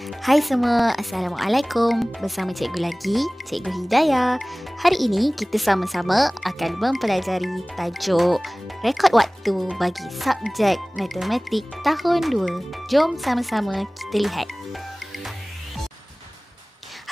Hai semua, Assalamualaikum. Bersama cikgu lagi, Cikgu Hidayah. Hari ini kita sama-sama akan mempelajari tajuk Rekod Waktu bagi subjek Matematik tahun 2. Jom sama-sama kita lihat.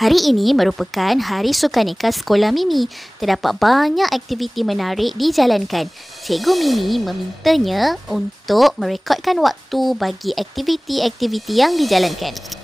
Hari ini merupakan Hari Sukaneka Sekolah Mimi. Terdapat banyak aktiviti menarik dijalankan. Cikgu Mimi memintanya untuk merekodkan waktu bagi aktiviti-aktiviti yang dijalankan.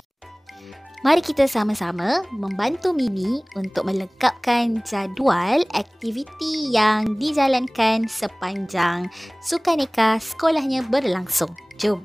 Mari kita sama-sama membantu Mimi untuk melengkapkan jadual aktiviti yang dijalankan sepanjang Sukaneka sekolahnya berlangsung. Jom!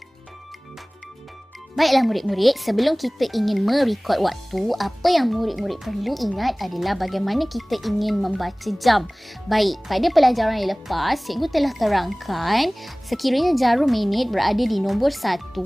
Baiklah murid-murid, sebelum kita ingin merekod waktu, apa yang murid-murid perlu ingat adalah bagaimana kita ingin membaca jam. Baik, pada pelajaran yang lepas, cikgu telah terangkan sekiranya jarum minit berada di nombor 1,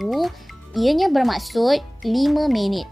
ianya bermaksud 5 minit.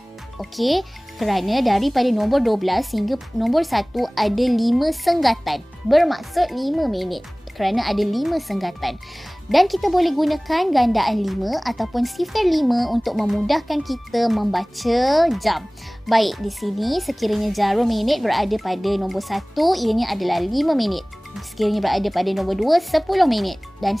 Okey, kerana daripada nombor 12 hingga nombor 1 ada 5 senggatan. Bermaksud 5 minit kerana ada 5 senggatan. Dan kita boleh gunakan gandaan 5 ataupun sifar 5 untuk memudahkan kita membaca jam. Baik, di sini sekiranya jarum minit berada pada nombor 1, ianya adalah 5 minit sekiranya berada pada nombor 2 10 minit. Dan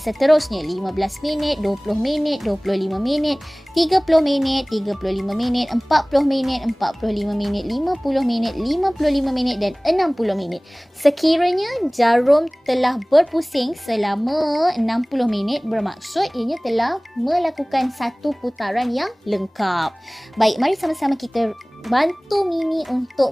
seterusnya 15 minit 20 minit 25 minit 30 minit 35 minit 40 minit 45 minit 50 minit 55 minit dan 60 minit. Sekiranya jarum telah berpusing selama 60 minit bermaksud ianya telah melakukan satu putaran yang lengkap. Baik mari sama-sama kita bantu Mimi untuk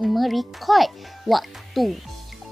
merekod waktu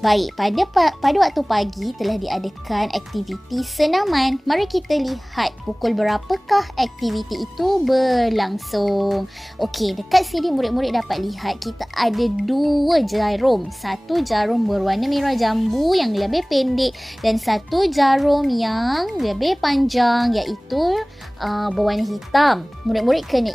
Baik, pada pada waktu pagi telah diadakan aktiviti senaman. Mari kita lihat pukul berapakah aktiviti itu berlangsung. Okey, dekat sini murid-murid dapat lihat kita ada dua jarum. Satu jarum berwarna merah jambu yang lebih pendek dan satu jarum yang lebih panjang iaitu uh, berwarna hitam. Murid-murid kena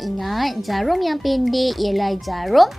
ingat jarum yang pendek ialah jarum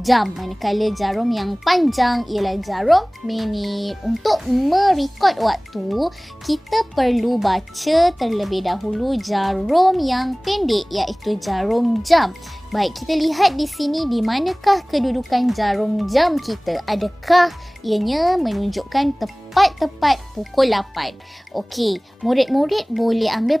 jam manakala jarum yang panjang ialah jarum minit. Untuk merekod waktu, kita perlu baca terlebih dahulu jarum yang pendek iaitu jarum jam. Baik, kita lihat di sini di manakah kedudukan jarum jam kita. Adakah ianya menunjukkan tepat-tepat pukul 8? Okey, murid-murid boleh ambil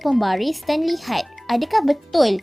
pembaris dan lihat adakah betul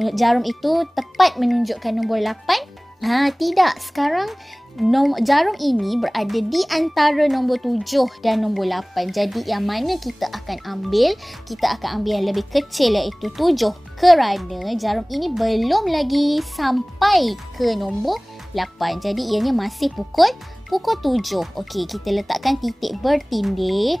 jarum itu tepat menunjukkan nombor 8 Ha, tidak. Sekarang nom- jarum ini berada di antara nombor tujuh dan nombor lapan. Jadi yang mana kita akan ambil? Kita akan ambil yang lebih kecil iaitu tujuh. Kerana jarum ini belum lagi sampai ke nombor lapan. Jadi ianya masih pukul pukul tujuh. Okey, kita letakkan titik bertindih.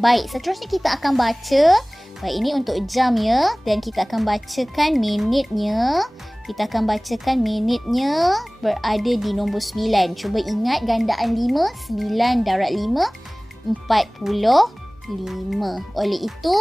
Baik, seterusnya kita akan baca. Baik, ini untuk jam ya. Dan kita akan bacakan minitnya. Kita akan bacakan minitnya berada di nombor 9. Cuba ingat gandaan 5, 9 darab 5, 45. Oleh itu,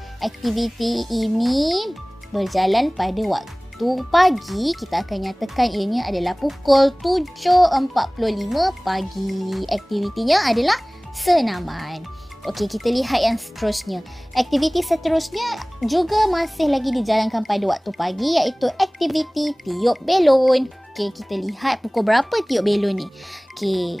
aktiviti ini berjalan pada waktu pagi. Kita akan nyatakan ianya adalah pukul 7.45 pagi. Aktivitinya adalah senaman. Okey, kita lihat yang seterusnya. Aktiviti seterusnya juga masih lagi dijalankan pada waktu pagi iaitu aktiviti tiup belon. Okey, kita lihat pukul berapa tiup belon ni. Okey,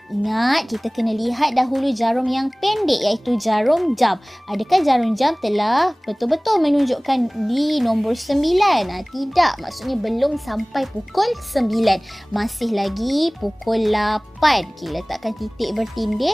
ingat kita kena lihat dahulu jarum yang pendek iaitu jarum jam. Adakah jarum jam telah betul-betul menunjukkan di nombor 9? Ha, tidak, maksudnya belum sampai pukul 9. Masih lagi pukul 8. Okey, letakkan titik bertindih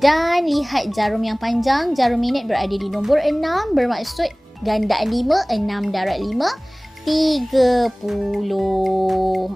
dan lihat jarum yang panjang. Jarum minit berada di nombor 6 bermaksud gandaan 5 6 darab 5 30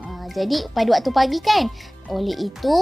ha, jadi pada waktu pagi kan? Oleh itu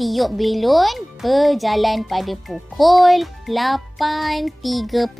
tiup belon berjalan pada pukul 8.30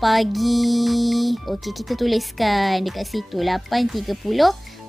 pagi. Okey kita tuliskan dekat situ 8.30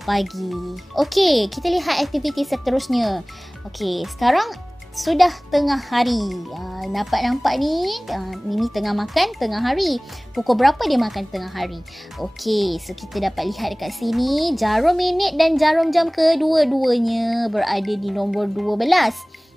pagi. Okey kita lihat aktiviti seterusnya. Okey sekarang sudah tengah hari. Uh, dapat nampak ni, uh, Mimi tengah makan tengah hari. Pukul berapa dia makan tengah hari? Okey, so kita dapat lihat dekat sini. Jarum minit dan jarum jam kedua-duanya berada di nombor 12.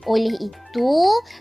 Oleh itu,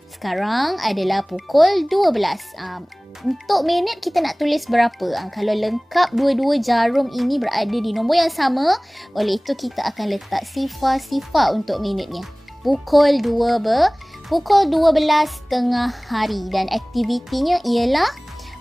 sekarang adalah pukul 12. Uh, untuk minit kita nak tulis berapa? Ha, kalau lengkap dua-dua jarum ini berada di nombor yang sama, oleh itu kita akan letak sifar-sifar untuk minitnya. Pukul 2 ber, pukul 12 tengah hari dan aktivitinya ialah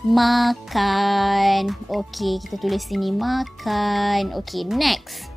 makan. Okey, kita tulis sini makan. Okey, next.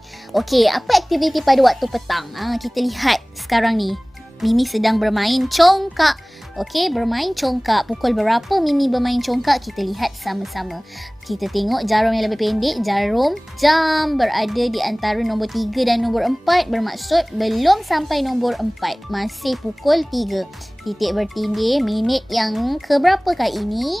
Okey, apa aktiviti pada waktu petang? Ah, ha, kita lihat sekarang ni. Mimi sedang bermain congkak. Okey, bermain congkak. Pukul berapa Mimi bermain congkak? Kita lihat sama-sama. Kita tengok jarum yang lebih pendek. Jarum jam berada di antara nombor 3 dan nombor 4. Bermaksud belum sampai nombor 4. Masih pukul 3. Titik bertindih minit yang keberapakah ini?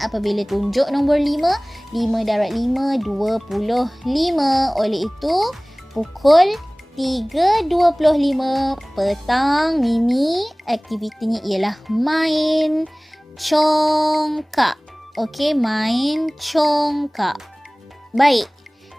Apabila tunjuk nombor 5. 5 darab 5, 25. Oleh itu, pukul 3.25 petang Mimi aktivitinya ialah main congkak. Okey, main congkak. Baik.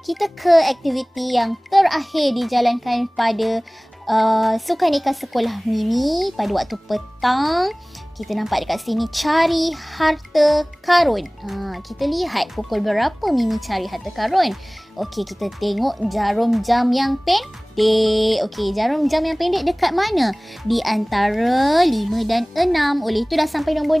Kita ke aktiviti yang terakhir dijalankan pada uh, sukaneka sekolah Mimi pada waktu petang kita nampak dekat sini cari harta karun. Ha, kita lihat pukul berapa Mimi cari harta karun. Okey, kita tengok jarum jam yang pendek. Okey, jarum jam yang pendek dekat mana? Di antara 5 dan 6. Oleh itu dah sampai nombor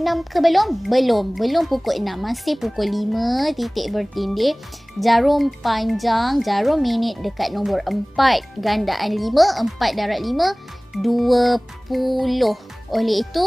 6 ke belum? Belum. Belum pukul 6. Masih pukul 5 titik bertindih. Jarum panjang, jarum minit dekat nombor 4. Gandaan 5, 4 darat 5, 20. Oleh itu,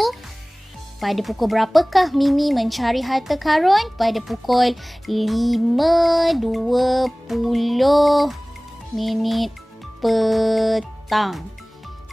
pada pukul berapakah Mimi mencari harta karun? Pada pukul 5.20 minit petang.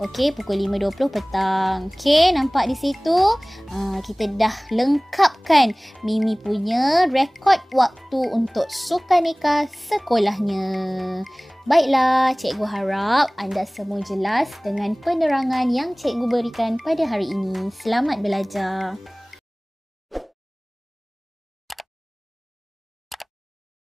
Okey, pukul 5.20 petang. Okey, nampak di situ? Uh, kita dah lengkapkan Mimi punya rekod waktu untuk sukaneka sekolahnya. Baiklah, cikgu harap anda semua jelas dengan penerangan yang cikgu berikan pada hari ini. Selamat belajar.